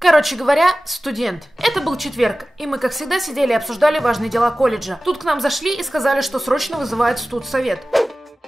Короче говоря, студент. Это был четверг, и мы, как всегда, сидели и обсуждали важные дела колледжа. Тут к нам зашли и сказали, что срочно вызывают студсовет.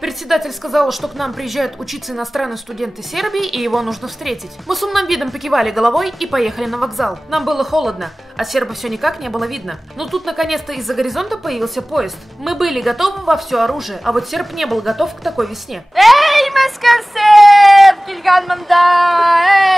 Председатель сказал, что к нам приезжают учиться иностранные студенты Сербии, и его нужно встретить. Мы с умным видом покивали головой и поехали на вокзал. Нам было холодно, а серба все никак не было видно. Но тут наконец-то из-за горизонта появился поезд. Мы были готовы во все оружие, а вот серб не был готов к такой весне. Эй, Маскарсеп! Кильганманда!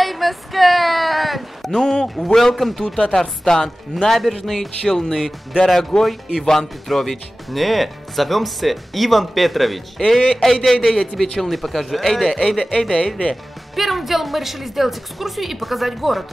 Эй, Маскар! Ну, welcome to Татарстан, набережные Челны, дорогой Иван Петрович. Не, зовемся Иван Петрович. Эй, эй, да, эй, да, я тебе Челны покажу. Эй, да, эй, да, эй, да, эй, да. Первым делом мы решили сделать экскурсию и показать город.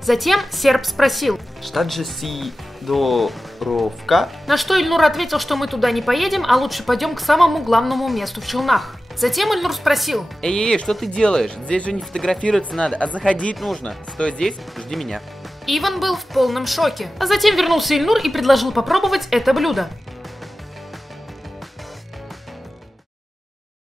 Затем серб спросил, Что же си доровка? на что Ильнур ответил, что мы туда не поедем, а лучше пойдем к самому главному месту в Челнах. Затем Ильнур спросил, Эй, эй, эй, что ты делаешь? Здесь же не фотографироваться надо, а заходить нужно. Стой здесь, жди меня. Иван был в полном шоке. А затем вернулся Ильнур и предложил попробовать это блюдо.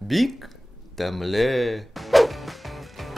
Биг Тамле.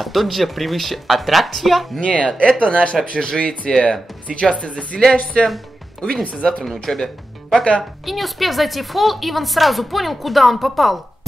А тот же превыше аттракция? Нет, это наше общежитие. Сейчас ты заселяешься. Увидимся завтра на учебе. Пока. И не успев зайти в холл, Иван сразу понял, куда он попал.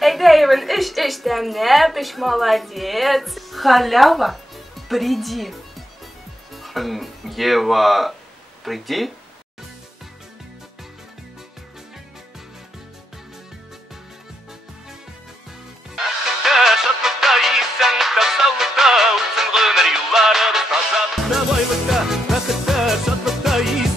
Эй, Дэйвен, иш, иш, темне, ты ж молодец. Халява, приди. Ева, приди.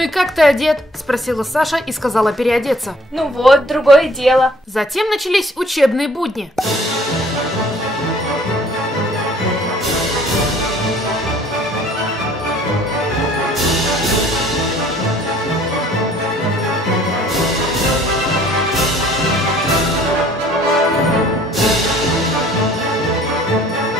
Ну и как ты одет? Спросила Саша и сказала переодеться. Ну вот, другое дело. Затем начались учебные будни.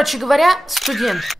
Короче говоря, студент.